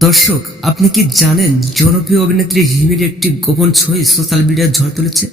দর্শক, আপনি কি জানেন জনপ্রিয় অভিনেত্রী হিমির একটি গোপন ছবি সোশ্যাল মিডিয়ায় ঝড় তুলেছে?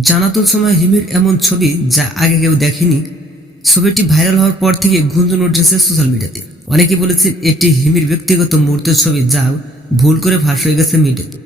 জানাতুল সময় হিমির এমন ছবি যা আগে কেউ দেখেনি। ছবিটি ভাইরাল হওয়ার পর থেকে গুঞ্জন উঠেছে সোশ্যাল মিডিয়াতে। অনেকে বলেছেন এটি হিমির ব্যক্তিগত মুহূর্তের ছবি যা ভুল করে ফাঁস হয়ে গেছে মিডিয়াতে।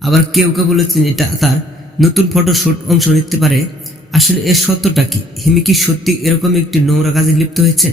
আবার কেউ কেউ বলেছেন এটা তার নতুন ফটোশুট অংশ নিতে পারে। আসলে এর সত্যটা কি? হিমি কি সত্যি এরকম একটি নোংরা কাজে লিপ্ত হয়েছে?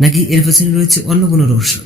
নাকি এর পেছনে রয়েছে অন্য কোনো রহস্য?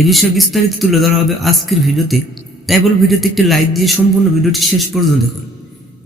এ বিষয়ে বিস্তারিত তুলে ধরা হবে আজকের ভিডিওতে। তাই বল ভিডিওতে একটি লাইক দিয়ে সম্পূর্ণ ভিডিওটি শেষ পর্যন্ত দেখুন।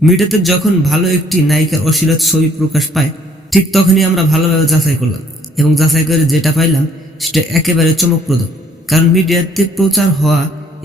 মিডিয়াতে যখন ভালো একটি নায়িকার অশ্লীল ছবি প্রকাশ পায়, ঠিক তখনই আমরা ভালোভাবে যাচাই করলাম এবং যাচাই করে যেটা পাইলাম, সেটা একেবারে চমকপ্রদ। কারণ মিডিয়াতে প্রচার হওয়া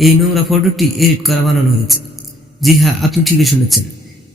এই নোংরা ফটোটি এডিট করা বানানো হয়েছে। জি হ্যাঁ আপনি ঠিকই শুনেছেন।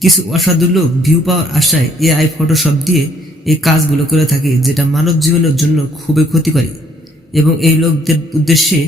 কিছু অসাধু লোক ভিউ পাওয়ার আশায় এআই ফটোশপ দিয়ে এই কাজগুলো করে থাকে, যেটা মানব জীবনের জন্য খুবই ক্ষতিকারী। এবং এই লোকদের উদ্দেশ্যে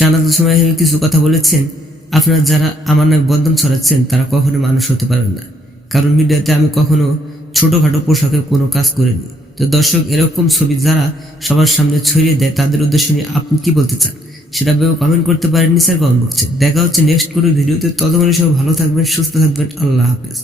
জানানোর সময় কিছু কথা বলেছেন, আপনারা যারা আমার নামে বদনাম ছড়াচ্ছেন, তারা কখনো মানুষ হতে পারেন না। কারণ মিডিয়াতে আমি কখনো ছোটোখাটো পোশাকে কোনো কাজ করিনি। তো দর্শক, এরকম ছবি যারা সবার সামনে ছড়িয়ে দেয়, তাদের উদ্দেশ্য নিয়ে আপনি কি বলতে চান? সেটা ভেবে কমেন্ট করতে পারেন নিচের কমেন্ট বক্সে দেখা হচ্ছে নেক্সট কোনো ভিডিওতে। ততক্ষণে সব ভালো থাকবেন, সুস্থ থাকবেন। আল্লাহ হাফেজ।